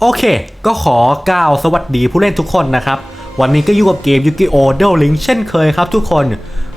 โอเค ก็ขอกล่าวสวัสดีผู้เล่นทุกคนนะครับ วันนี้ก็อยู่กับเกม Yu-Gi-Oh! Duel Link เช่นเคยครับทุกคน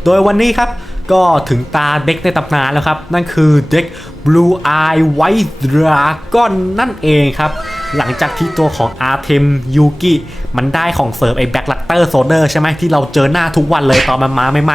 โดยวันนี้ครับก็ถึงตาเด็กในตำนานแล้วครับ นั่นคือเด็ก Blue Eye White Dragon นั่นเองครับ หลังจากที่ตัวของ Artem Yugi มันได้ของเสริมไอ้ Black Luster Soldier ใช่ไหมที่เราเจอหน้าทุกวันเลยตอนมันมาไม่ไหม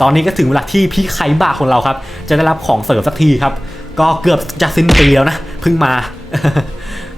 ตอนนี้ก็ถึงเวลาที่พี่ไคบ้าของเราครับ จะได้รับของเสริมสักทีครับ ก็เกือบจะสิ้นปีแล้วนะเพิ่งมา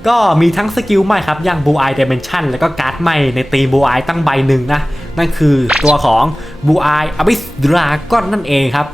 ก็มีทั้งสกิลใหม่ครับ อย่าง Blue Eye Dimension แล้วก็การ์ดใหม่ในตี Blue Eye ตั้งใบหนึ่งนะ นั่นคือตัวของ Blue Eye Abyss Dragon นั่นเองครับ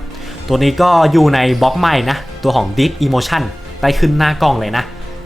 ตัวนี้ก็อยู่ในบล็อกใหม่นะ ตัวของ Deep Emotion ได้ขึ้นหน้ากล้องเลยนะ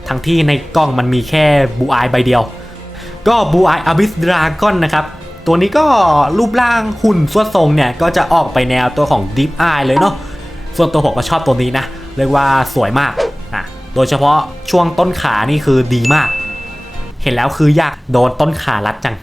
ทั้งที่ในกล้องมันมีแค่ Blue Eye ใบเดียว ก็ Blue Eye Abyss Dragon นะครับ ตัวนี้ก็รูปร่างหุ่นสวนทรงเนี่ย ก็จะออกไปแนวตัวของ Deep Eye เลยเนาะ ส่วนตัวผมก็ชอบตัวนี้นะ เรียกว่าสวยมาก โดยเฉพาะช่วงต้นขานี่คือดีมาก เห็นแล้วคืออยากโดนต้นขารัดจัง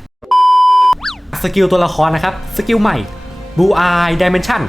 สกิลตัวละครนะครับ สกิลใหม่ Blue Eye Dimension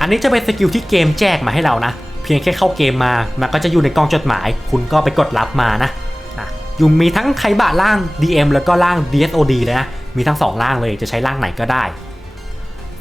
อันนี้จะเป็นสกิลที่เกมแจกมาให้เรานะ เพียงแค่เข้าเกมมา มันก็จะอยู่ในกล่องจดหมาย คุณก็ไปกดรับมานะอะยู่มีทั้งไคบะล่าง DM แล้วก็ล่าง DSOD เลยนะ มีทั้งสองล่างเลย จะใช้ล่างไหนก็ได้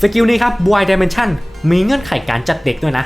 สกิลนี้ครับ Blue Eye Dimension มีเงื่อนไขการจัดเด็กด้วยนะ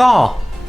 ก็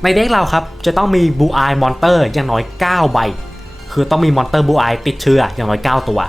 ในเด็กเราครับจะต้องมี Blue Eye Monster อย่างน้อย 9 ใบ คือต้องมีมอนเตอร์ Blue Eye ติดเชื้ออย่างน้อย 9 ตัว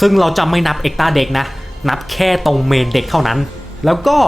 ซึ่งเราจะไม่นับเอกตาเด็กนะ นับแค่ตรงเมนเด็กเท่านั้น แล้วก็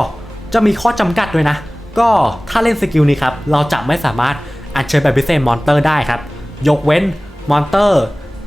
จะมีข้อจำกัดด้วยนะ ก็ถ้าเล่นสกิลนี้ครับ เราจะไม่สามารถอัญเชิญแบบพิเศษมอนเตอร์ได้ครับ ยกเว้นมอนเตอร์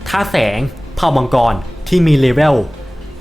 ท่าแสงเผ่ามังกรที่มีเลเวล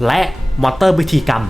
และมอนเตอร์พิธีกรรม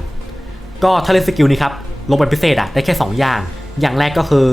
ก็ถ้าเล่นสกิลนี้ครับลงเป็นพิเศษอะได้แค่ 2 อย่าง อย่างแรกก็คือ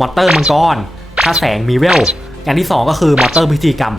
มอเตอร์มังกรถ้าแสงมีเวลอย่างที่ 2 ก็คือมอเตอร์พิธีกรรม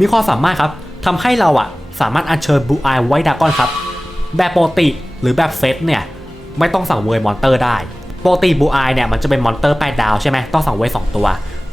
มีความสามารถครับทำให้เราอะสามารถอัญเชิญบูอายไวดากอนครับ แบบปกติหรือแบบเซตเนี่ย ไม่ต้องสั่งเวยมอนเตอร์ได้ปกติบูอายเนี่ยมันจะเป็นมอนเตอร์8ดาวใช่ไหมต้องสั่งเวย2ตัว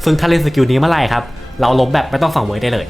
ซึ่งถ้าเล่นสกิลนี้เมื่อไหร่ครับ เราล้มแบบไม่ต้องสั่งเวยได้เลย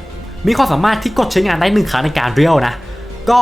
มีความสามารถที่กดใช้งานได้หนึ่งครั้งในการเรียวนะ ก็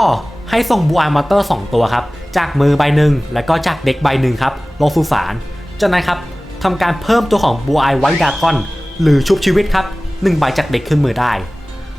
ให้ส่งบูอายมอนเตอร์2ตัวครับ จากมือใบหนึ่งแล้วก็จากเด็กใบหนึ่งครับลงสู่สารจากนั้นครับ ทำการเพิ่มตัวของบูอายไวดากอนหรือชุบชีวิตครับหนึ่งใบจากเด็กขึ้นมือได้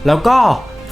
แล้วก็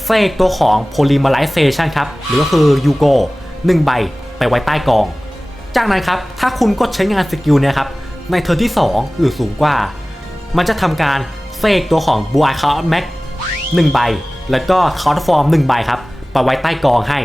เสกตัวของ polymerization ครับหรือก็คือยูโก1ใบไปไว้ใต้กอง จากนั้นครับถ้าคุณกดใช้งานสกิลเนี่ยครับในเทอร์ที่ 2 หรือสูงกว่า มันจะทำการเสกตัวของ b u i c o u t Max 1ใบ แล้วก็ Count Form 1ใบครับไปไว้ใต้กองให้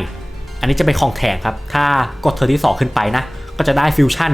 อันนี้จะเป็นของแถมครับ ถ้ากดเทอร์ที่ 2 ขึ้นไปนะ ก็จะได้ฟิวชั่น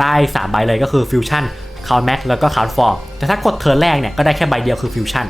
ได้3ใบเลยก็คือฟิวชั่น Count Max แล้วก็ Count Form แต่ถ้ากดเทอร์นแรกเนี่ยก็ได้แค่ใบเดียวคือฟิวชั่น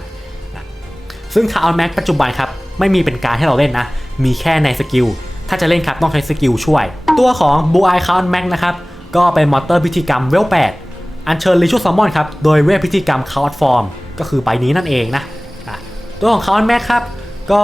ซึ่งคาร์แม็กปัจจุบันครับไม่มีเป็นการให้เราเล่นนะ มีแค่ในสกิล ถ้าจะเล่นครับต้องใช้สกิลช่วย ตัวของบูไอคาร์แม็กนะครับก็เป็นมอเตอร์พิธีกรรมเวล8อัญเชิญลิชูซัมมอนครับโดยเวทพิธีกรรมคาร์ฟอร์มก็คือใบนี้นั่นเองนะตัวของคาร์แม็กครับก็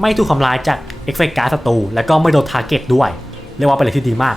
ไม่ถูกทำลายจากเอ็กเฟกการ์ศัตรูและก็ไม่โดนทาร์เก็ตด้วย เรียกว่าเป็นอะไรที่ดีมาก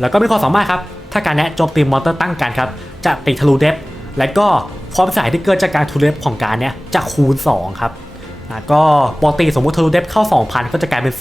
แล้วก็มีความสามารถครับ ถ้าการแนะโจมตีมอนเตอร์ตั้งกันครับ จะติดทะลุเดฟและก็ความเสียหายที่เกิดจากการทะลุเดฟของการเนี้ยจะคูณ 2 ครับอะก็ปกติสมมุติทะลุเดฟเข้า 2,000 ก็จะกลายเป็น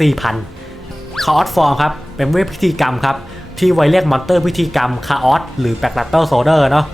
4,000คาออสฟอร์มครับ เป็นเวทพิธีกรรมครับ ที่ไวเรียกมอนเตอร์พิธีกรรมคาออสหรือแบ็กลัตเตอร์โซเดอร์เนาะ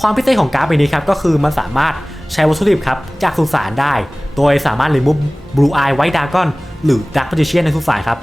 ความพิเศษของการ์ดใบนี้ครับก็คือมันสามารถใช้วัตถุดิบครับจากสุสานได้ โดยสามารถรีมูฟบลูไอไวท์ดากอนหรือดักพ a จิเชียนในสุสานครับ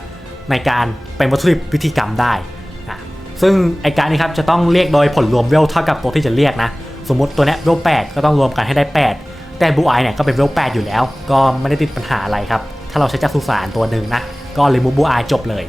ในการเป็นวัตถุดิบพิธีกรรมได้ ซึ่งไอการนี้ครับจะต้องเรียกโดยผลรวมเวลเท่ากับตัวที่จะเรียกนะ สมมติตัวนี้เวล8ก็ต้องรวมกันให้ได้ 8 แต่บูไอเนี่ยก็เป็นเวล8อยู่แล้ว ก็ไม่ได้ติดปัญหาอะไรครับ ถ้าเราใช้จักรสุสานตัวหนึ่งนะ ก็รีมูบูไอจบเลย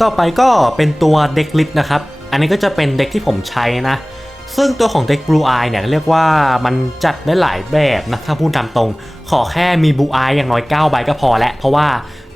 ต่อไปก็เป็นตัวเด็กลิทนะครับ อันนี้ก็จะเป็นเด็กที่ผมใช้นะ ซึ่งตัวของเด็ก Blue Eye เนี่ยเรียกว่ามันจัดได้หลายแบบนะถ้าพูดตามตรง ขอแค่มี Blue Eye อย่างน้อย9ใบก็พอแล้วเพราะว่า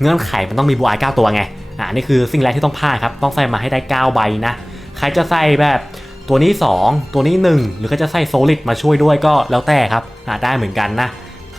เงื่อนไขมันต้องมี Blue Eye 9ตัวไง อ่านี่คือสิ่งแรกที่ต้องพลาดครับ ต้องใส่มาให้ได้ 9 ใบนะ ใครจะใส่แบบตัวนี้ 2 ตัวนี้ 1 หรือก็จะใส่โซลิดมาช่วยด้วยก็แล้วแต่ครับอ่าได้เหมือนกันนะ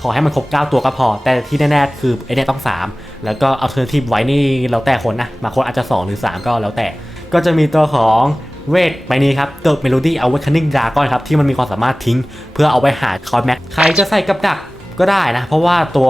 ขอให้มันครบ 9 ตัวก็พอ แต่ที่แน่ๆคือไอเนี่ยต้อง 3 แล้วก็เอาเทอร์ทีไว้นี่แล้วแต่คนนะบางคนอาจจะ 2 หรือ 3 ก็แล้วแต่ ก็จะมีตัวของเวทใบนี้ครับเติร์เมโลดี้เอาไว้คันนิ่งดากอนครับที่มันมีความสามารถทิ้ง เพื่อเอาไปหาคอร์แม็กใครจะใส่กับดักก็ได้นะ เพราะว่าตัว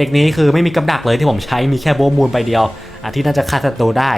เด็กนี้คือไม่มีกับดักเลยที่ผมใช้มีแค่โบมูลใบเดียวอะที่น่าจะฆ่าศัตรูได้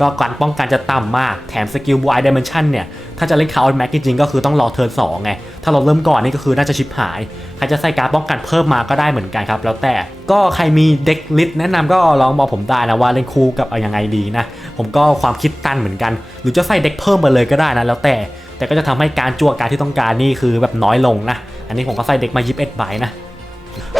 ก็การป้องกันจะต่ำมากแถมสกิลบูไอเดเมนชันเนี่ย ถ้าจะเล่นคาร์ออนแม็กจริงๆก็คือต้องรอเทิร์นสองไง ถ้าเราเริ่มก่อนนี่ก็คือน่าจะชิปหาย ใครจะใส่การป้องกันเพิ่มมาก็ได้เหมือนกันครับ แล้วแต่ก็ใครมีเด็กลิสแนะนำก็ลองบอกผมได้นะว่าเล่นคู่กับยังไงดีนะ ผมก็ความคิดตันเหมือนกัน หรือจะใส่เด็กเพิ่มมาเลยก็ได้นะแล้วแต่ แต่ก็จะทำให้การจั่วการที่ต้องการนี่คือแบบน้อยลงนะอันนี้ผมก็ใส่เด็กมา21ใบนะ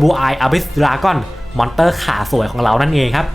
บูไออาบิสดราก้อนมอนเตอร์ขาสวยของเรานั่นเองครับ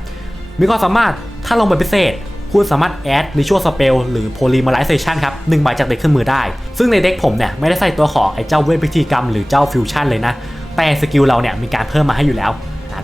มีความสามารถถ้าลงไปพิเศษ คุณสามารถแอด Ritual Spell หรือ Polymerization ครับหนึ่งใบจากเด็กขึ้นมือได้ ซึ่งในเด็กผมเนี่ยไม่ได้ใส่ตัวของไอ้เจ้าเวทพิธีกรรมหรือเจ้าฟิวชั่นเลยนะ แต่สกิลเราเนี่ยมีการเพิ่มมาให้อยู่แล้ว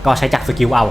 ก็ใช้จากสกิลเอา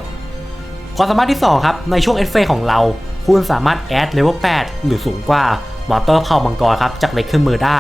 ความสามารถที่2ครับในช่วงเอฟเฟของเรา คุณสามารถแอดเลเวล8หรือสูงกว่ามอนเตอร์เผ่ามังกรครับจากเด็กขึ้นมือได้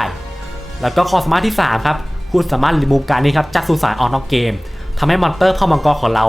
แล้วก็ความสามารถที่3ครับ คุณสามารถรีมูฟการนี้ครับจากสุสานออนนอกเกมทำให้มอนเตอร์เผ่ามังกรของเรา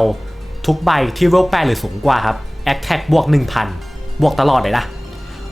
ทุกใบที่เลเวล8หรือสูงกว่าครับแอคแท็กบวก 1,000 บวกตลอดเลยนะ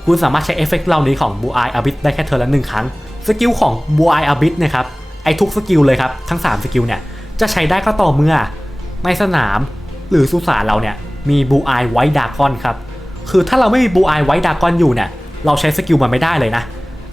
คุณสามารถใช้เอฟเฟกต์เหล่านี้ของบูไออาบิ t ได้แค่เทอละหนึ่งครั้งสกิลของบูไออาบิ t นะครับไอทุกสกิลเลยครับทั้ง 3 สกิลเนี่ยจะใช้ได้ก็ต่อเมื่อในสนามหรือสุสานเราเนี่ยมีบูไอไวท์ดากอนครับคือถ้าเราไม่มีบูไอไวท์ดากอนอยู่เนี่ยเราใช้สกิลมันไม่ได้เลยนะ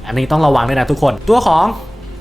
อันนี้ต้องระวังด้วยนะทุกคน ตัวของ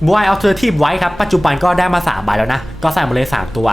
บูไออัลเทอร์ทีฟไว้ครับ ปัจจุบันก็ได้มา3ใบแล้วนะ ก็ใส่มาเลย 3 ตัว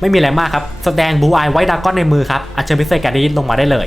ไม่มีอะไรมากครับ แสดงบูไอไวท์ดากอนในมือครับอาจจะพิเศษการนี้ลงมาได้เลย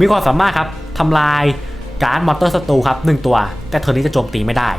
มีความสามารถครับทำลายการ์ดมอนเตอร์ศัตรูครับหนึ่งตัว แต่เทอนนี้จะโจมตีไม่ได้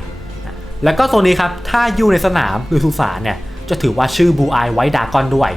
แล้วก็ตัวนี้ครับ ถ้าอยู่ในสนามหรือสุสานเนี่ย จะถือว่าชื่อบูไอไวท์ดากอนด้วย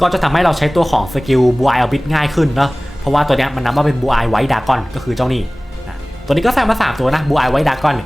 ก็จะทำให้เราใช้ตัวของสกิลบูไออัลบิทง่ายขึ้นเนาะ เพราะว่าตัวเนี้ยมันนับว่าเป็นบูไอไวท์ดากอนก็คือเจ้านี่ตัวนี้ก็ใส่มา3ตัวนะบูไอไวท์ดากอน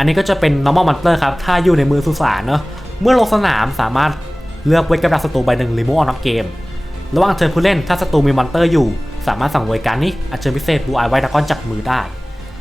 อันนี้ก็จะเป็น normal monster ครับ ถ้าอยู่ในมือสุสานเนาะเมื่อลงสนามสามารถเลือกเวทกับดักศัตรูใบหนึ่งรีมูออนเกม ระหว่างเธอผู้เล่นถ้าศัตรูมีมอนเตอร์อยู่ สามารถสั่งเวยการนี้อัญเชิญพิเศษบูไอไวท์ดากอนจากมือได้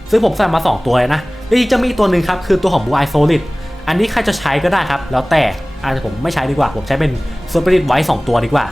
ซึ่งผมใส่มา 2 ตัวเลยนะและจริงๆจะมีตัวหนึ่งครับคือตัวของบูไอโซลิดอันนี้ใครจะใช้ก็ได้ครับ แล้วแต่อาจจะผมไม่ใช้ดีกว่า ผมใช้เป็นสปิริตไว้2ตัวดีกว่า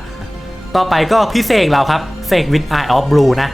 ต่อไปก็พี่เสกเราครับเสกวิดไอออฟบลูนะ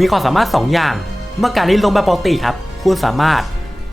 มีความสามารถ 2 อย่าง เมื่อการนี้ลงแบบปกติครับคุณสามารถ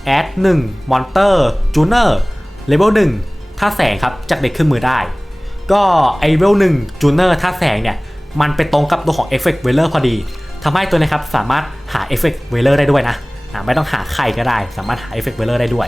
แอด1มอนเตอร์จูเนอร์เลเวล1ถ้าแสงครับจากเด็กขึ้นมือได้ ก็ไอเวล1จูเนอร์ถ้าแสงเนี่ยมันไปตรงกับตัวของเอฟเฟกต์เวลเลอร์พอดีทำให้ตัวนี้ครับสามารถหาเอฟเฟกต์เวลเลอร์ได้ด้วยนะไม่ต้องหาใครก็ได้ สามารถหาเอฟเฟกต์เวลเลอร์ได้ด้วย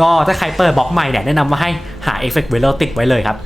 ก็ถ้าใครเปิดบล็อกใหม่เนี่ยแนะนำว่าให้หาเอฟเฟกต์เวลเลอร์ติดไว้เลยครับ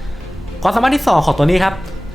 ความสามารถที่ 2 ของตัวนี้ครับ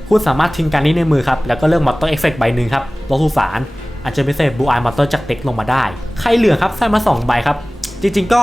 คุณสามารถทิ้งการนี้ในมือครับ แล้วก็เลือกมอเตอร์เอฟเฟกต์ใบหนึ่งครับลงสุสานอาจจะพิเศษบูไอมอเตอร์จากเด็กลงมาได้ ใครเหลือครับใส่มา 2 ใบครับ จริงๆก็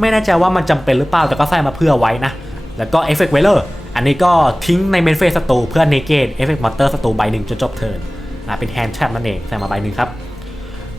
ไม่แน่ใจว่ามันจำเป็นหรือเปล่าแต่ก็ใส่มาเพื่อไว้นะ แล้วก็เอฟเฟกต์เวลเลอร์อันนี้ก็ทิ้งในเมนเฟสตูเพื่อเนเกตเอฟเฟกต์มอเตอร์ศัตรูใบหนึ่งจนจบเทิร์นอ่าเป็นแฮนด์แทรปนั่นเองใส่มาใบหนึ่งครับ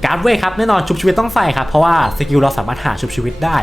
การ์ดเวครับแน่นอนชุบชีวิตต้องใส่ครับเพราะว่าสกิลเราสามารถหาชุบชีวิตได้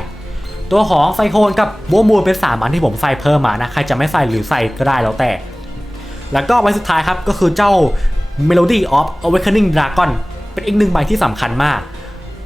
ตัวของไซโคนกับบัวมูลเป็นสามอันที่ผมใส่เพิ่มมานะใครจะไม่ใส่หรือใส่ก็ได้แล้วแต่ แล้วก็ใบสุดท้ายครับก็คือเจ้า Melody of Awakening Dragon เป็นอีกหนึ่งใบที่สำคัญมาก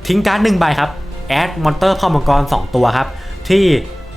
ทิ้งการ์ดหนึ่งใบครับ แอดมอนเตอร์เข้ามังกร 2 ตัวครับ ที่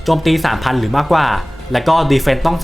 โจมตี 3,000 หรือมากกว่า แล้วก็ดีเฟนต์ต้อง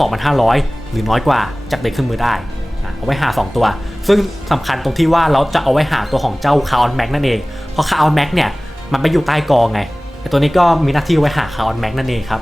2,500 หรือน้อยกว่าจากเด็กขึ้นมือได้อะเอาไว้หา 2 ตัว ซึ่งสำคัญตรงที่ว่าเราจะเอาไว้หาตัวของเจ้าคาร์ออนแม็กนั่นเอง เพราะคาร์ออนแม็กเนี่ยมันไปอยู่ใต้กองไงไอตัวนี้ก็มีหน้าที่ไว้หาคาร์ออนแม็กนั่นเองครับ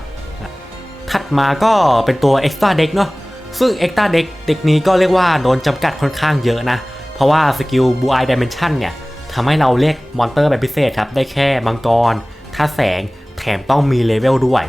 ถัดมาก็เป็นตัว Extra Deck เด็กเนาะ ซึ่ง Extra Deck เด็กนี้ก็เรียกว่าโดนจำกัดค่อนข้างเยอะนะ เพราะว่าสกิล Blue Eye Dimension เนี่ย ทำให้เราเรียกมอนเตอร์แบบพิเศษครับ ได้แค่มังกรท่าแสงแถมต้องมีเลเวลด้วย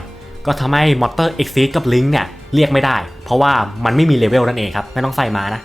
ก็ทำให้มอนเตอร์ Exceed กับ Link เนี่ยเรียกไม่ได้ เพราะว่ามันไม่มีเลเวลนั่นเองครับ ไม่ต้องใส่มานะ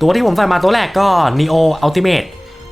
ตัวที่ผมใส่มาตัวแรกก็ Neo Ultimate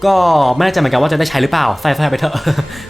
ก็ไม่แน่ใจเหมือนกันว่าจะได้ใช้หรือเปล่า ใส่ใส่ไปเถอะ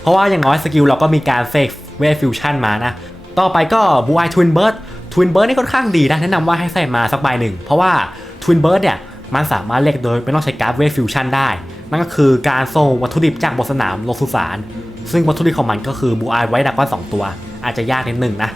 เพราะว่าอย่างน้อยสกิลเราก็มีการเซกเวทฟิวชั่นมานะ ต่อไปก็บูไอทวินเบิร์ดทวินเบิร์ดนี่ค่อนข้างดีนะ แนะนำว่าให้ใส่มาสักใบหนึ่ง เพราะว่าทวินเบิร์ดเนี่ยมันสามารถเรียกโดยไม่ต้องใช้การ์ดเวทฟิวชั่นได้ นั่นก็คือการส่งวัตถุดิบจากบนสนามลงสุสาน ซึ่งวัตถุดิบของมันก็คือบูไอไว้ดักว่าสองตัว อาจจะยากนิดหนึ่งนะ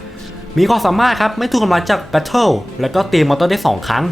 มีความสามารถครับ ไม่ถูกทำลายจากแบทเทิลแล้วก็ตีมอเตอร์ได้สองครั้ง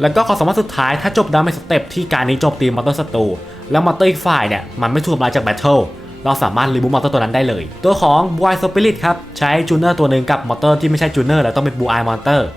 แล้วก็ความสามารถสุดท้ายถ้าจบดาวในสเต็ปที่การนี้โจมตีมอเตอร์ศัตรูแล้วมอเตอร์อีกฝ่ายเนี่ยมันไม่ถูกทำลายจากแบทเทิลเราสามารถรีมูมอเตอร์ตัวนั้นได้เลย ตัวของบูไอสปิริตครับใช้จูเนอร์ตัวหนึ่งกับมอเตอร์ที่ไม่ใช่จูเนอร์แล้วต้องเป็นบูไอมอเตอร์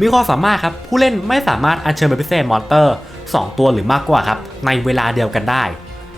มีความสามารถครับผู้เล่นไม่สามารถอัญเชิญเป็นพิเศษมอเตอร์ 2 ตัวหรือมากกว่าครับ ในเวลาเดียวกันได้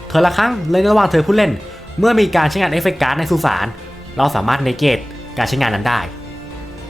เธอละครั้งเลยระหว่างเธอผู้เล่น เมื่อมีการใช้งานเอฟเฟกต์การ์ดในสุสานเราสามารถเนเกตการใช้งานนั้นได้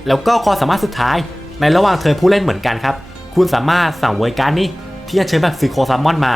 แล้วก็ความสามารถสุดท้ายในระหว่างเธอผู้เล่นเหมือนกันครับ คุณสามารถสั่งเวยการดนี้ที่จะเชิญแบบซิโคซัมมอนมา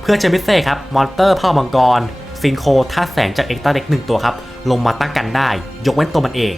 เพื่อเชนพิเศษครับมอนเตอร์พ่อมังกรซินโคท่าแสงจากเอ็กตาเด็กหนึ่งตัวครับลงมาตั้งกันได้ ยกเว้นตัวมันเอง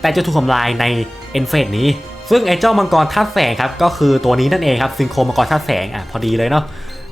แต่จะถูกทำลายในเอ็นเฟสนี้ ซึ่งไอ้เจ้ามังกรท่าแสงครับก็คือตัวนี้นั่นเองครับซินโคมังกรท่าแสงอะพอดีเลยเนาะ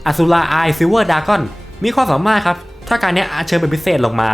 อ s ู r าไอซิลเวอร์ดากอนมีความสามารถครับถ้าการเนี้ยอัญเชิญเป็นพิเศษลงมา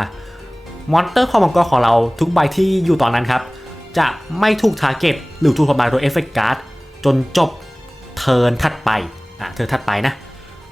มอนสเตอร์พ่อมังกรของเราทุกใบที่อยู่ตอนนั้นครับ จะไม่ถูกทาร์เก็ตหรือถูกทำลายโดยเอฟเฟกต์การ์ดจนจบเทิร์นถัดไปอะเทิร์นถัดไปนะ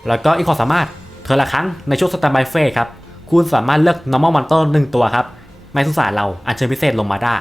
แล้วก็อีกความสามารถเทิร์นละครั้งในช่วงสแตนบายเฟสครับ คุณสามารถเลือก normal monster หนึ่งตัวครับไม่สุสานเราอัญเชิญพิเศษลงมาได้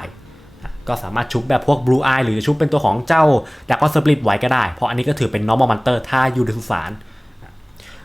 ก็สามารถชุบแบบพวก blue eye หรือชุบเป็นตัวของเจ้าดักก็สปริตไว้ก็ได้ เพราะอันนี้ก็ถือเป็น normal monster ถ้าอยู่ในสุสาน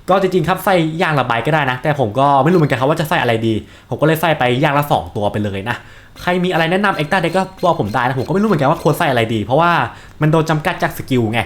ก็จริงๆครับใส่ย่างละใบก็ได้นะ แต่ผมก็ไม่รู้เหมือนกันครับว่าจะใส่อะไรดี ผมก็เลยใส่ไปย่างละ 2 ตัวไปเลยนะ ใครมีอะไรแนะนำเอ็กต้าเด็กก็บอกผมได้นะผมก็ไม่รู้เหมือนกันว่าควรใส่อะไรดี เพราะว่ามันโดนจำกัดจากสกิลไง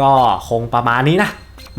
ก็คงประมาณนี้นะ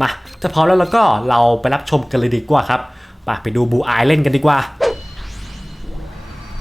มาถ้าพร้อมแล้วแล้วก็เราไปรับชมกันเลยดีกว่าครับไปไปดูบูอายเล่นกันดีกว่า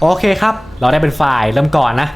โอเคครับ เราได้เป็นฝ่ายเริ่มก่อนนะ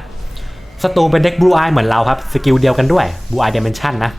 ศัตรูเป็นเด็กบลูอายเหมือนเราครับ สกิลเดียวกันด้วยบลูอายเดเมนชั่นนะ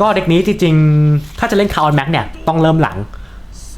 ก็เด็กนี้จริงๆ ถ้าจะเล่นคาร์ออนแม็กเนี่ยต้องเริ่มหลัง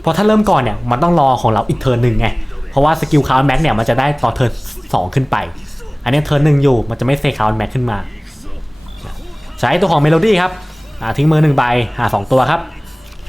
เพราะถ้าเริ่มก่อนเนี่ยมันต้องรอของเราอีกเทิร์นหนึ่งไง เพราะว่าสกิลคาร์ออนแม็กเนี่ยมันจะได้ต่อเทิร์นสองขึ้นไป อันนี้เทิร์นหนึ่งอยู่มันจะไม่เซคาร์ออนแม็กขึ้นมา ใช้ตัวของเมโลดี้ครับทิ้งมือหนึ่งใบหาสองตัวครับ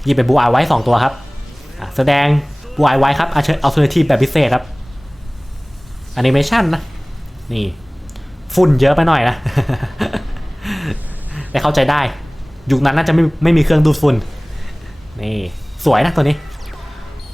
หยิบเป็นบูอายไว้สองตัวครับแสดงบูอายไว้ครับเอาเชิญเอาเทอร์ทีแบบพิเศษครับแอนิเมชันนะนี่ ฝุ่นเยอะไปหน่อยนะแต่เข้าใจได้ ยุคนั้นน่าจะไม่ไม่มีเครื่องดูดฝุ่น นี่สวยนะตัวนี้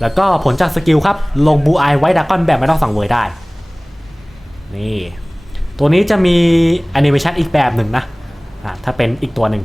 แล้วก็ผลจากสกิลครับ ลงบูอายไว้ดากอนแบบไม่ต้องสั่งเวยได้ นี่ ตัวนี้จะมีแอนิเมชันอีกแบบหนึ่งนะอ่าถ้าเป็นอีกตัวหนึ่ง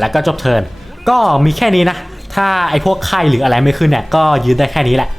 แล้วก็จบเทิร์นก็มีแค่นี้นะ ถ้าไอพวกไข่หรืออะไรไม่ขึ้นเนี่ยก็ยืนได้แค่นี้แหละ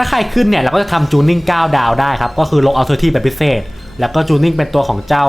ถ้าไข่ขึ้นเนี่ยเราก็จะทำจูนิ่ง9ดาวได้ครับ ก็คือลงอัลเทอร์ที่แบบพิเศษ แล้วก็จูนิ่งเป็นตัวของเจ้า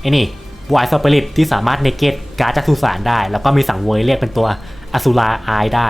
ไอ้นี่วายสเปริตที่สามารถเนเกตการ์ดจากสุสานได้ แล้วก็มีสังเวยเรียกเป็นตัวอสุราอายได้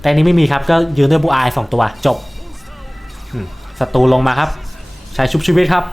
แต่นี้ไม่มีครับก็ยืนด้วยบูอายสองตัวจบศัตรูลงมาครับ ใช้ชุบชีวิตครับ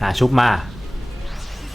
อ่าชุบมา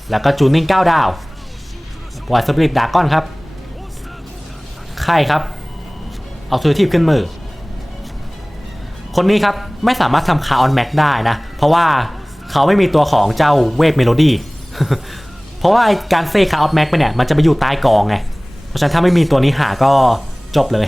แล้วก็จูนิ่ง9ดาวปล่อยสปิริตดากอนครับไข่ครับ เอาทูทีฟขึ้นมือ คนนี้ครับไม่สามารถทำคาออนแม็กได้นะ เพราะว่าเขาไม่มีตัวของเจ้าเวทเมโลดี้เพราะว่าไอการเซคาออนแม็กไปเนี่ยมันจะไปอยู่ใต้กองไง เพราะฉะนั้นถ้าไม่มีตัวนี้หาก็จบเลย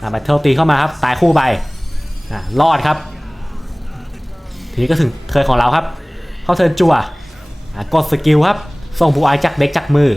อ่าแบทเทิลตีเข้ามาครับตายคู่ไปอ่ารอดครับ ทีนี้ก็ถึงเทิร์นของเราครับ เข้าเทิร์นจั่วกดสกิลครับ ส่งบูไอจากเด็กจากมือ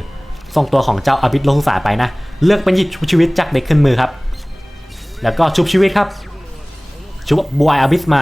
ส่งตัวของเจ้าอาบิดลงสาไปนะ เลือกเป็นหยิบชุบชีวิตจากเด็กขึ้นมือครับ แล้วก็ชุบชีวิตครับ ชุบบูไอาบิสมา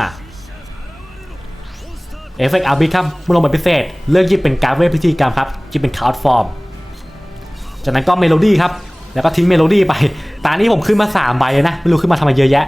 เอฟเฟกต์อาบิสครับมื่อลงมาพิเศษ เลือกหยิบเป็นการเวทพิธีกรรมครับหยิบเป็นคาร์ดฟอร์ม จากนั้นก็เมโลดี้ครับ แล้วก็ทิ้งเมโลดี้ไป ตานี้ผมขึ้นมา3ใบเลยนะ ไม่รู้ขึ้นมาทำไมเยอะแยะ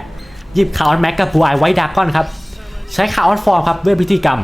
หยิบคาร์ออนแม็กกับบูไอไว้ดากอนครับ ใช้คาร์ออนฟอร์มครับเวทพิธีกรรม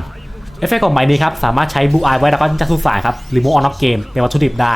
เอฟเฟกต์ของใบนี้ครับ สามารถใช้บูไอไว้ดากอนจากสุสานครับรีโมทออนอกเกมเป็นวัตถุดิบได้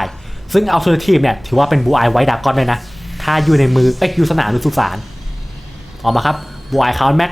ซึ่งอัลเทอร์ทีฟเนี่ยถือว่าเป็นบูไอไว้ดากอนเลยนะ ถ้าอยู่ในมือเอ้ยอยู่สนามหรือสุสานออกมาครับบูไอคาร์ออนแม็ก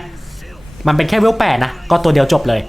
มันเป็นแค่เวลแปดนะ ก็ตัวเดียวจบเลย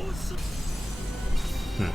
อืม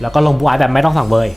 แล้วก็ลงบูไอแบบไม่ต้องสั่งเบย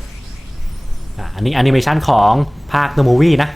อะอันนี้แอนิเมชันของภาค The Movie นะ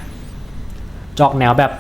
จอกแนวแบบ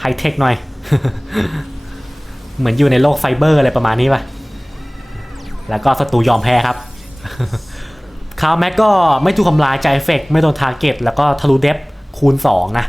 ไฮเทคหน่อย เหมือนอยู่ในโลกไฟเบอร์อะไรประมาณนี้ป่ะ แล้วก็ศัตรูยอมแพ้ครับ คาวแม็กก็ไม่ถูกทำลายใจเอฟเฟกต์ไม่โดนทาร์เก็ตแล้วก็ทะลุเดฟคูณ 2นะ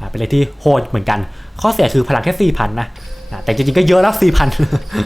อะเป็นอะไรที่โหดเหมือนกัน ข้อเสียคือพลังแค่ 4,000นะอะแต่จริงๆก็เยอะแล้ว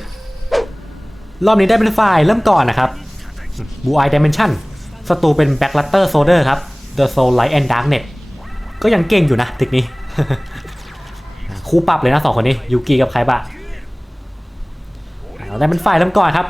4,000 รอบนี้ได้เป็นฝ่ายเริ่มก่อนนะครับบูไอเดิเมนชั่นศัตรูเป็นแบ็กลัตเตอร์โซเดอร์ครับ The Soul Light and Darknet ก็ยังเก่งอยู่นะติกนี้ คู่ปรับเลยนะสองคนนี้ยูกิกับใคบ้างเราได้เป็นฝ่ายเริ่มก่อนครับ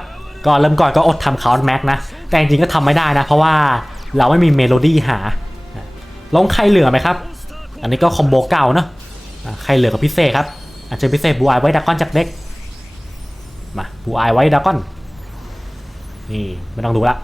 ก่อนเริ่มก่อนก็อดทำคาร์แม็กนะ แต่จริงก็ทำไม่ได้นะ เพราะว่าเราไม่มีเมโลดี้หาลงใครเหลือไหมครับ อันนี้ก็คอมโบเก่าเนอะใครเหลือกับพิเศษครับ อาจจะพิเศษบูไอไว้ดักก้อนจากเด็กมาบูไอไว้ดักก้อนนี่ไม่ต้องดูละ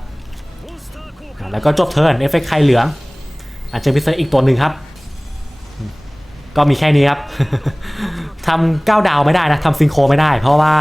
แล้วก็จบเทิร์นเอฟเฟกต์ไข่เหลือง อาจจะพิเศษอีกตัวหนึ่งครับ ก็มีแค่นี้ครับทำก้าวดาวไม่ได้นะทำซิงโครไม่ได้ เพราะว่า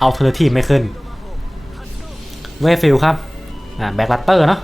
เอาเทอร์ทีไม่ขึ้นเวฟิลครับ อ่าแบ็กลัตเตอร์เนาะ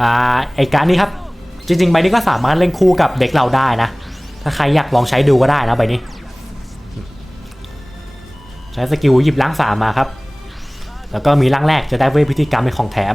อ่าไอการดนี้ครับ จริงๆใบนี้ก็สามารถเล่นคู่กับเด็กเราได้นะ ถ้าใครอยากลองใช้ดูก็ได้นะใบนี้ ใช้สกิลหยิบล้างสามมาครับ แล้วก็มีร่างแรกจะได้เวทพิธีกรรมเป็นของแถม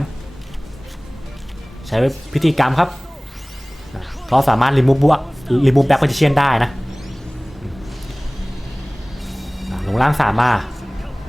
ใช้พิธีกรรมครับอะเขาสามารถรีมูฟบัวรีมูฟแบ็คพิเชียนได้นะอะลงล่างสามมา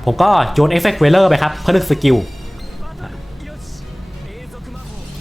ผมก็โยนเอฟเฟกต์เวลเลอร์ไปครับ เพื่อเลือกสกิล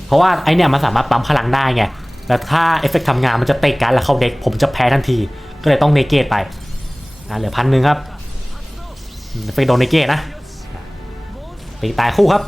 เพราะว่าไอเนี่ยมันสามารถปั๊มพลังได้ไง แต่ถ้าเอฟเฟกต์ทำงานมันจะเตะกันแล้วเข้าเด็ก ผมจะแพ้ทันที ก็เลยต้องเนเกตไปอะเหลือพันหนึ่งครับเอฟกโดนเนเกตนะตีตายคู่ครับ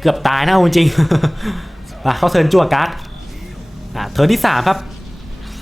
เกือบตายนะจริงมาเข้าเทิร์นจั่วการ์ดอะเทิร์นที่ 3 ครับ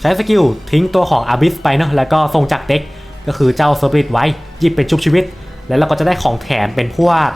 ใช้สกิลทิ้งตัวของอาบิสไปเนาะแล้วก็ส่งจากเด็กก็คือเจ้าสปิริตไว้หยิบเป็นชุบชีวิต แล้วเราก็จะได้ของแถมเป็นพวก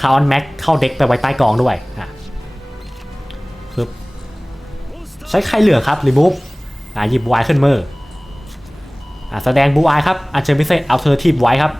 คาร์อนแม็กเข้าเด็กไปไว้ใต้กองด้วยอะปึ๊บใช้ไข่เหลือครับรีมูฟอะหยิบบูไอขึ้นมืออะแสดงบูไอครับอันเชิญพิเศษเอาเธอทีบไว้ครับ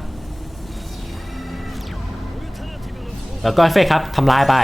แล้วก็เฟเฟกครับทำลายไป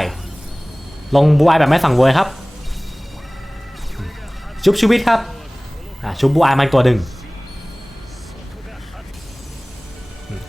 ลงบูไอแบบไม่สั่งเวยครับ ชุบชีวิตครับอะชุบบูไอมาอีกตัวหนึ่ง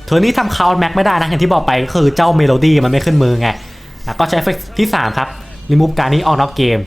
เธอนี้ทำคาวแม็กไม่ได้นะอย่างที่บอกไปก็คือเจ้าเมโลดี้มันไม่ขึ้นมือไงอะก็ใช้เอฟเฟกต์ที่ 3 ครับรีมูฟการนี้ออกนอกเกม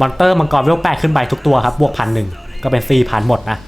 มอนเตอร์มังกรเวลแปดขึ้นไปทุกตัวครับบวกพันหนึ่งก็เป็น4พันหมดนะ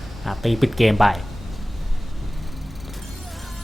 ตีปิดเกมไป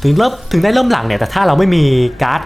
ถึงเริ่มถึงได้เริ่มหลังเนี่ยแต่ถ้าเราไม่มีการ์ด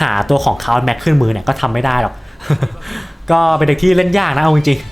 หาตัวของคาวแม็กขึ้นมือเนี่ยก็ทำไม่ได้หรอก ก็เป็นเด็กที่เล่นยากนะเอาจริงๆ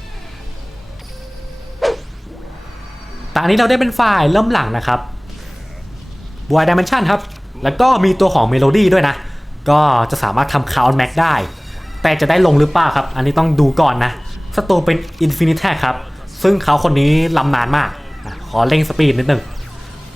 ตอนนี้เราได้เป็นฝ่ายเริ่มหลังนะครับบวยดิเมนชันครับ แล้วก็มีตัวของเมโลดี้ด้วยนะ ก็จะสามารถทำคาวแม็กได้ แต่จะได้ลงหรือเปล่าครับ อันนี้ต้องดูก่อนนะสตูเป็นอินฟินิตแท็ครับ ซึ่งเขาคนนี้ลำนานมาก ขอเร่งสปีดนิดนึง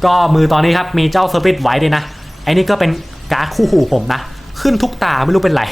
ก็มือตอนนี้ครับ มีเจ้าสปิริตไว้ด้วยนะ ไอ้นี่ก็เป็นการ์ดคู่หูผมนะ ขึ้นทุกตาไม่รู้เป็นไร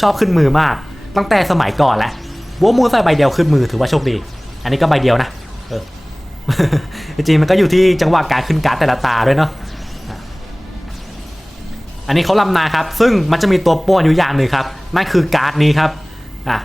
ชอบขึ้นมือมาก ตั้งแต่สมัยก่อนแหละบัวมูใส่ใบเดียวขึ้นมือถือว่าโชคดี อันนี้ก็ใบเดียวนะ เออจริงมันก็อยู่ที่จังหวะการขึ้นการ์ดแต่ละตาด้วยเนาะ อันนี้เขาลำนาครับ ซึ่งมันจะมีตัวป้วนอยู่อย่างหนึ่งครับ นั่นคือการ์ดนี้ครับ อะ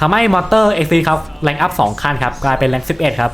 ทำให้มอเตอร์เอ็กซ์เขาแรงอัพ2ขั้นครับ กลายเป็นแรง11ครับ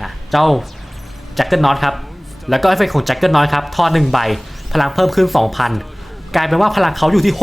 อะ เจ้าแจ็คเกิลน็อตครับ แล้วก็เอฟเฟกต์ของแจ็คเกิลน็อตครับ ทอดหนึ่งใบ พลังเพิ่มขึ้น2,000กลายเป็นว่าพลังเขาอยู่ที่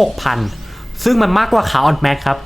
6,000ซึ่งมันมากกว่าขาออนแม็กครับ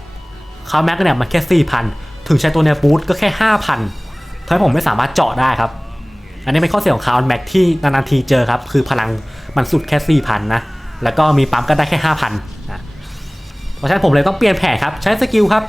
ขาแม็กเนี่ยมันแค่4,000ถึงใช้ตัวเนี่ยบูทก็แค่5,000ทำให้ผมไม่สามารถเจาะได้ครับ อันนี้เป็นข้อเสียของขาออนแม็กที่นานๆทีเจอครับ คือพลังมันสุดแค่ 4,000 นะ แล้วก็มีปั๊มก็ได้แค่ 5,000นะเพราะฉะนั้นผมเลยต้องเปลี่ยนแผนครับ ใช้สกิลครับ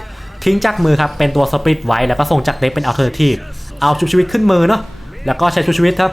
ทิ้งจากมือครับ เป็นตัวสปริตไว้ แล้วก็ส่งจากเด็กเป็นอัลเทอร์ทีฟเอาชุบชีวิตขึ้นมือเนาะแล้วก็ใช้ชุบชีวิตครับ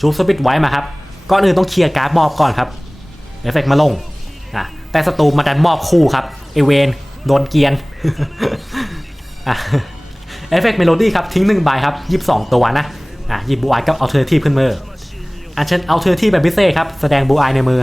ชุบสปิดไว้มาครับก่อนอื่นต้องเคลียร์การ์ดมอบก่อนครับเอฟเฟกต์มาลงอะแต่ศัตรูมาดันมอบคู่ครับเอเวนโดนเกียนเอฟเฟกต์เมโลดี้ครับทิ้งหนึ่งใบครับยีิบสองตัวนะ อะหยิบบูไอกับอัลเทอร์ทีฟขึ้นมืออันเช่นอัลเทอร์ทีฟแบบพิเศษครับ แสดงบูไอในมือ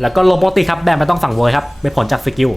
แล้วก็โลโบติครับแบบไม่ต้องสั่งเวอร์ครับเป็นผลจากสกิล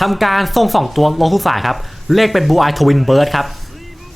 ทำการส่งสองตัวลงทุกสายครับเลขเป็นบูไอทวินเบิร์ดครับ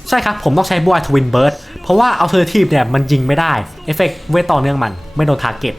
ใช่ครับผมต้องใช้บูไอทวินเบิร์ดเพราะว่าอัลเทอร์ทีฟเนี่ยมันยิงไม่ได้เอฟเฟกต์เวทต่อเนื่องมันไม่โดนทาร์เก็ต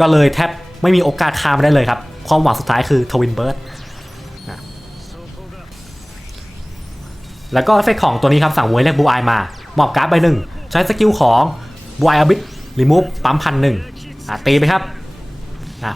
ก็เลยแทบไม่มีโอกาสฆ่ามันได้เลยครับความหวังสุดท้ายคือทวินเบิร์ด แล้วก็เอฟเฟกต์ของตัวนี้ครับสั่งเวยเรียกบูไอมามอบการ์ดใบหนึ่งใช้สกิลของบูไออาบิทรีมูฟปั๊มพันหนึ่งตีไปครับ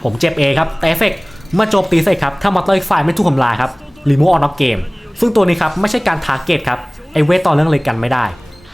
ผมเจ็บเอครับแต่เอฟเฟกต์เมื่อโจมตีเสร็จครับ ถ้ามอเตอร์อีกฝ่ายไม่ถูกทำลายครับรีมูฟออนนอกเกม ซึ่งตัวนี้ครับ ไม่ใช่การทาร์เก็ตครับ ไอเวทต่อเรื่องเลยกันไม่ได้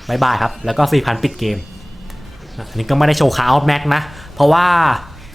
บายบายครับ แล้วก็ 4,000 ปิดเกม อันนี้ก็ไม่ได้โชว์คาร์แม็กนะ เพราะว่า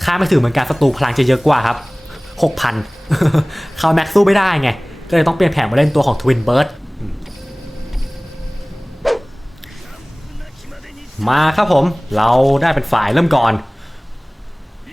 ค่าไม่ถึงเหมือนกันศัตรูพลังจะเยอะกว่าครับ 6,000คาร์แม็กสู้ไม่ได้ไง ก็เลยต้องเปลี่ยนแผนมาเล่นตัวของทวินเบิร์ด มาครับผม เราได้เป็นฝ่ายเริ่มก่อน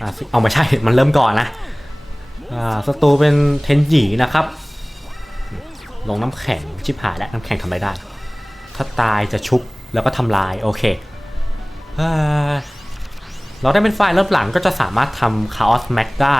อะเอาไม่ใช่ มันเริ่มก่อนนะอ่าศัตรูเป็นเทนหยีนะครับ ลงน้ำแข็งชิบหายแล้วน้ำแข็งทำอะไรได้ ถ้าตายจะชุบแล้วก็ทำลายโอเคเอเราได้เป็นไฟล์เริ่มหลังก็จะสามารถทำคาออสแม็กได้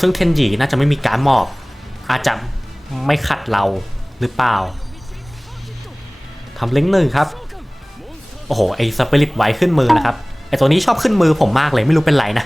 ซึ่งเทนหยีน่าจะไม่มีการมอบ อาจจะไม่ขัดเราหรือเปล่าทำลิงก์หนึ่งครับ โอ้โหไอ้สปิริตไว้ขึ้นมือนะครับไอ้ตัวนี้ชอบขึ้นมือผมมากเลยไม่รู้เป็นไรนะ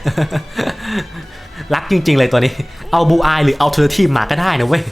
รักจริง ๆ เลยตัวนี้ เอาบูอายหรือเอาเทอร์ทีมาก็ได้นะเว้ย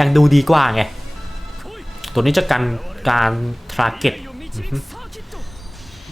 ยังดูดีกว่าไง ตัวนี้จะกันการทราเก็ต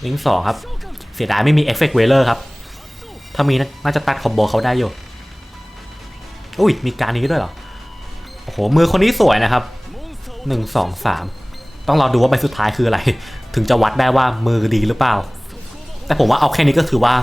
ลิงสองครับ เสียดายไม่มีเอฟเฟกต์เวเลอร์ครับ ถ้ามีน่าน่าจะตัดคอมโบเขาได้อยู่อุ้ยมีการนี้ด้วยเหรอ โอ้โห มือคนนี้สวยนะครับหนึ่งสองสาม ต้องรอดูว่าใบสุดท้ายคืออะไร ถึงจะวัดได้ว่ามือดีหรือเปล่า แต่ผมว่าเอาแค่นี้ก็ถือว่า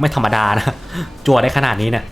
ไม่ธรรมดานะจัวได้ขนาดนี้เนี่ย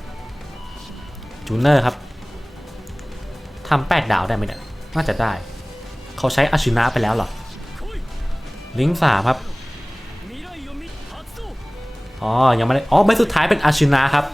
จูเนอร์ครับทำแปดดาวได้ไหมเนี่ยน่าจะได้ เขาใช้อาชินะไปแล้วหรอ ลิงสามครับอ๋อยังไม่ได้อ๋อใบสุดท้ายเป็นอาชินะครับ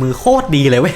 มือโคตรดีเลยเว้ย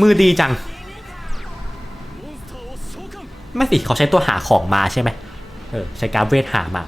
มือดีจัง ไม่สิเขาใช้ตัวหาของมาใช่ไหมเออใช้การเวทหามา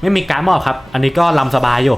ไม่มีการมอบครับ อันนี้ก็ลำสบายอยู่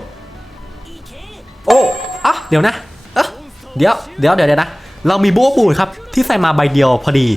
โอ้อะเดี๋ยวนะเอะเดี๋ยวเดี๋ยวเดี๋ยวเดี๋ยวนะ เรามีบัวบูนครับ ที่ใส่มาใบเดียวพอดี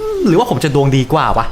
อืมหรือว่าผมจะดวงดีกว่าวะ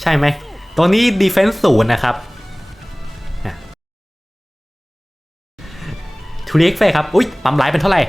ใช่ไหม ตัวนี้ดีเฟนส์ศูนย์นะครับทูเล็กเฟครับ อุ้ยปั๊มไลท์เป็นเท่าไหร่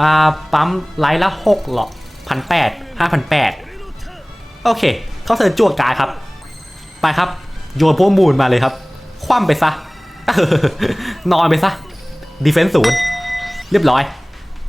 อ่าปั๊มไลท์ละหกหรอพันแปดห้าพันแปดโอเค เขาเทิร์นจั่วการดครับ ไปครับ โยนพวกมูลมาเลยครับ คว่ำไปซะ นอนไปซะดีเฟนส์ศูนย์เรียบร้อย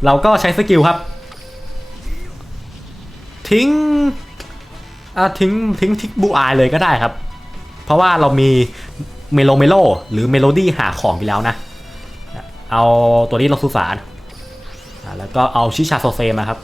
เราก็ใช้สกิลครับ ทิ้งอ่าทิ้งทิ้งทิ้งบูอายเลยก็ได้ครับ เพราะว่าเรามีเมโลเมโลหรือเมโลดี้หาของไปแล้วนะ เอาตัวนี้ลงสุสาน แล้วก็เอาชิชาโซเซมาครับ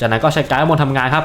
จากนั้นก็ใช้การ์ดมนทำงานครับ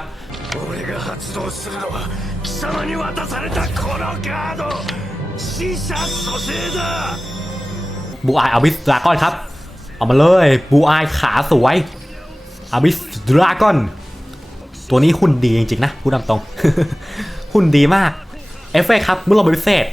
บูอายอาบิสดราก้อนครับ เอามาเลยบูอายขาสวยอาบิสดราก้อนตัวนี้หุ่นดีจริงๆนะพูดตตรง หุ่นดีมาก เอฟเฟครับเมื่อเราไปพิเศษ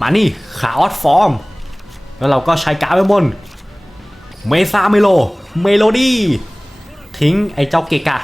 มานี่ขาออดฟอร์ม แล้วเราก็ใช้การ์ดไปบน เมซาเมโล เมโลดี้ทิ้งไอ้เจ้าเกกะ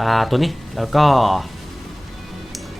อ่าตัวนี้แล้วก็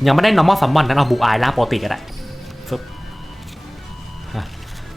ยังไม่ได้ normal summon นั้นเอาบูอายล่าปกติก็ได้ฟึบ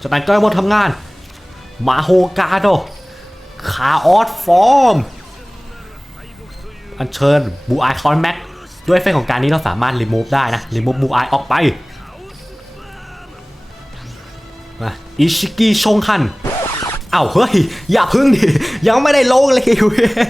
จากนั้นก็หมดทำงาน มาโฮกาโดคาออสฟอร์ม อัญเชิญบูไอคอนแม็กด้วยเฟเฟกต์ของการนี้เราสามารถรีมูฟได้นะรีมูฟบูไอออกไปมาอิชิกิชงคัน เอ้าเฮ้ย อย่าพึ่งดิ ยังไม่ได้ลงเลยเวน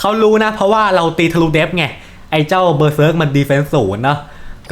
เขารู้นะ เพราะว่าเราตีทะลุเดฟไง ไอ้เจ้าเบอร์เซิร์กมันดีเฟนส์ศูนย์เนาะ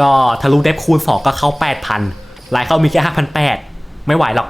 ก็ทะลุเดฟคูณ 2 ก็เข้า 8,000ลายเข้ามีแค่ 5,800 ไม่ไหวหรอก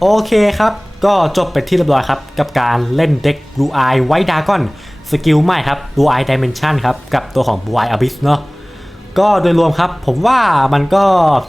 โอเคครับ ก็จบไปที่เรียบร้อยครับ กับการเล่นเด็ก Blue Eye White Dragon สกิลใหม่ครับ Blue Eye Dimension ครับ กับตัวของ Blue Eye Abyss เนาะก็โดยรวมครับ ผมว่ามันก็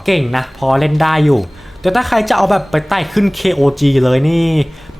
เก่งนะ พอเล่นได้อยู่ แต่ถ้าใครจะเอาแบบไปไต่ขึ้น KOG เลยนี่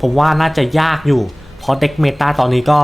ผมว่าน่าจะยากอยู่ เพราะเด็กเมตาตอนนี้ก็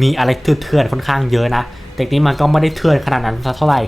มีอะไรเถื่อนๆค่อนข้างเยอะนะ เด็กนี้มันก็ไม่ได้เถื่อนขนาดนั้นเท่าไหร่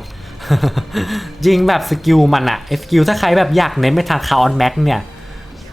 ยิงแบบสกิลมันอะสกิลถ้าใครแบบอยากเน้นไปทางคาร์ออนแม็กเนี่ย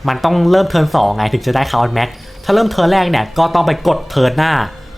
มันต้องเริ่มเทิร์นสองไงถึงจะได้คาร์แม็กถ้าเริ่มเทิร์นแรกเนี่ยก็ต้องไปกดเทิร์นหน้า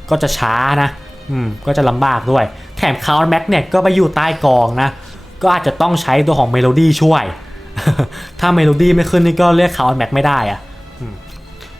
ก็จะช้านะ อืม ก็จะลำบากด้วย แถมคาร์แม็กเนี่ยก็ไปอยู่ใต้กองนะ ก็อาจจะต้องใช้ตัวของเมโลดี้ช่วย ถ้าเมโลดี้ไม่ขึ้นนี่ก็เรียกคาร์แม็กไม่ได้อะอืม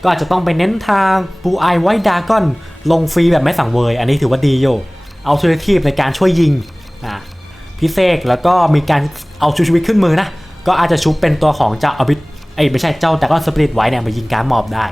ก็อาจจะต้องไปเน้นทางบูไอไวดากอนลงฟรีแบบไม่สั่งเวย อันนี้ถือว่าดีอยู่เอาเทอร์ทีฟในการช่วยยิงอะพิเศษแล้วก็มีการเอาชูชีวิตขึ้นมือนะ ก็อาจจะชุบเป็นตัวของเจ้าอบิทไอ้ยไม่ใช่เจ้าแต่ก็สปริตไว้เนี่ยมายิงการดมอบได้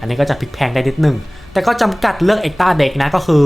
อันนี้ก็จะพลิกแพลงได้นิดนึง แต่ก็จำกัดเรื่องเอ็กต้าเด็กนะก็คือ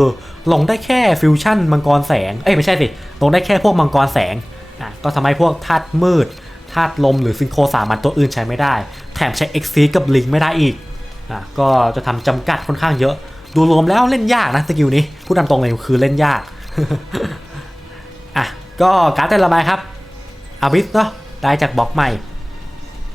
ลงได้แค่ฟิวชั่นมังกรแสง เอ้ยไม่ใช่สิ ลงได้แค่พวกมังกรแสงอะก็ทำให้พวกธาตุมืด ธาตุลมหรือซิงโครสามันตัวอื่นใช้ไม่ได้ แถมใช้เอ็กซีกับลิงไม่ได้อีกอะก็จะทำจำกัดค่อนข้างเยอะ ดูรวมแล้วเล่นยากนะสกิลนี้พูดตามตรงเลยคือเล่นยากอะก็การ์ดแต่ละใบครับอาบิสเนาะได้จากบล็อกใหม่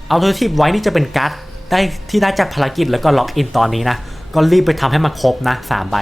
เอาตัวที่ไว้นี่จะเป็นการ์ดได้ที่ได้จากภารกิจแล้วก็ล็อกอินตอนนี้นะก็รีบไปทำให้มันครบนะสามใบ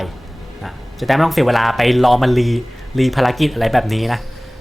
นะจะได้ไม่ต้องเสียเวลาไปรอมันรีรีภารกิจอะไรแบบนี้นะ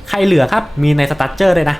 ใครเหลือครับมีในสตัตเจอร์ด้วยนะ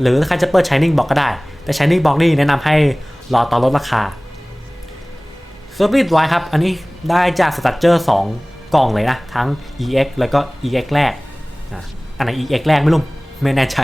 หรือใครจะเปิด Shining Box ก็ได้ แต่ Shining Box นี่แนะนำให้รอตอนลดราคาเซอร์บิทไว้ครับ อันนี้ได้จากสตั t เจอร์2กล่องเลยนะ ทั้ง EX แล้วก็ EX แรกอะอันไหน EX แรกไม่รู้ไม่แน่ใจ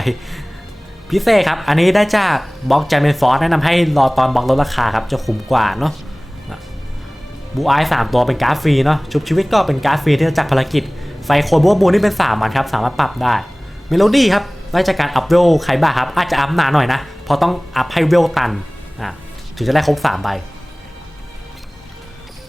พิเศษครับ อันนี้ได้จากบล็อก j a m เ n ฟอร์แนะนำให้รอตอนบล็อกลดราคาครับจะคุ้มกว่าเนาะบูไอสามตัวเป็นการ์ดฟรีเนาะชุบชีวิตก็เป็นการ์ดฟรีที่ได้จากภารกิจ ไฟโคนบัวบูนี่เป็น3มันครับ สามารถปรับได้ เมโลดี้ครับได้จากการอัพเวลไคบ้าครับ อาจจะอัพนานหน่อยนะเพราะต้องอัพให้เวลตันอะถึงจะได้ครบ3ใบ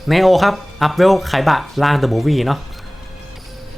เนโอครับ อัพเวลไคบ้าล่างเดอะมูวี่เนาะ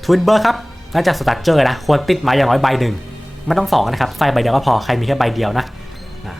ทวินเบอร์ครับได้จากสตั๊เจอร์นะ ควรติดมาอย่างน้อยใบหนึ่ง ไม่ต้องสองนะครับ ใส่ใบเดียวก็พอ ใครมีแค่ใบเดียวนะอะ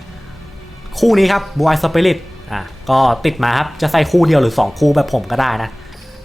คู่นี้ครับบูไอสปิริตอะก็ติดมาครับ จะใส่คู่เดียวหรือ 2 คู่แบบผมก็ได้นะ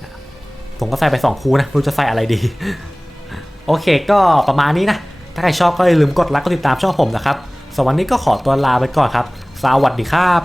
ะผมก็ใส่ไป 2 คู่นะ รู้จะใส่อะไรดี โอเคก็ประมาณนี้นะ ถ้าใครชอบก็อย่าลืมกดไลค์กดติดตามช่องผมนะครับสำหรับวันนี้ก็ขอตัวลาไปก่อนครับ สวัสดีครับ